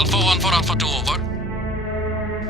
Alpha one for alpha two over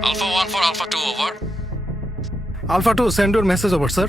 alpha one for alpha two over alpha two send your message over sir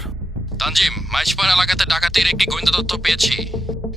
Tanzim Maijpar এলাকাতে ডাকাতির একটি গোয়েন্দা তথ্য পেয়েছি।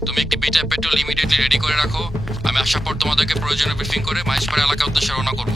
তুমি একটি বিটা পেট্রোল ইমিডিয়েটলি রেডি করে রাখো। আমি আসার পর তোমাদেরকে প্রয়োজনীয় ব্রিফিং করে মাইজপাড় এলাকার উদ্দেশ্যে রওনা করব।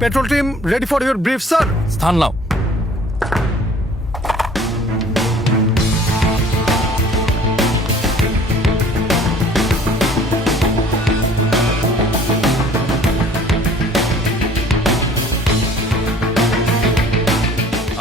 Patrol team ready for your brief sir স্থান নাও।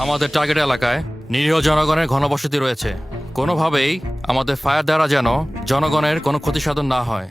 আমাদের টার্গেট এলাকায় নিরীহ জনগণের ঘনবসতি রয়েছে। কোনোভাবেই আমাদের ফায়ার দ্বারা যেন জনগণের কোনো ক্ষতিসাধন না হয়।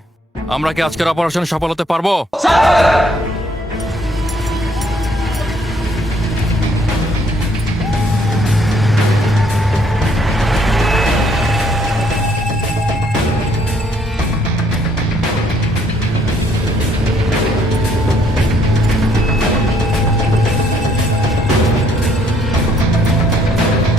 আমরা কি আজকের অপারেশন সফল হতে পারব?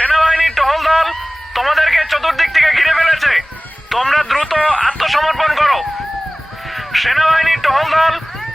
সেনাবাহিনীর টহল দল তোমাদেরকে চতুর্দিক থেকে ঘিরে ফেলেছে। তোমরা দ্রুত আত্মসমর্পণ করো। সেনাবাহিনীর টহল দল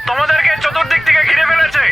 তোমাদেরকে চতুর্দিক থেকে ঘিরে ফেলেছে।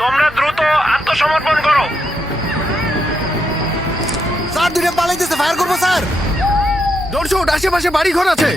তোমরা দ্রুত আত্মসমর্পণ করো। স্যার দুটো পালাইতেছে ফায়ার করব স্যার। দর্শক আশেপাশে বাড়ি ঘর আছে।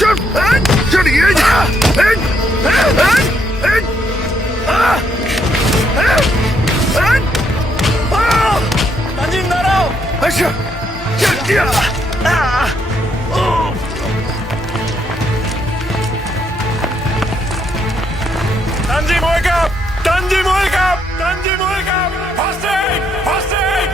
这哎，这里，哎，哎，哎，哎，啊，哎，哎，啊，赶紧拿刀！还是，这这，啊。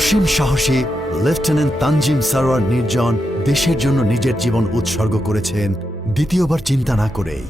অসীম সাহসী লেফটেন্যান্ট তানজিম সারোয়ার নির্জন দেশের জন্য নিজের জীবন উৎসর্গ করেছেন, দ্বিতীয়বার চিন্তা না করেই।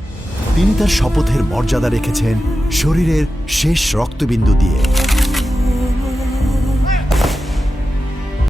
তিনি তার শপথের মর্যাদা রেখেছেন শরীরের শেষ রক্তবিন্দু দিয়ে।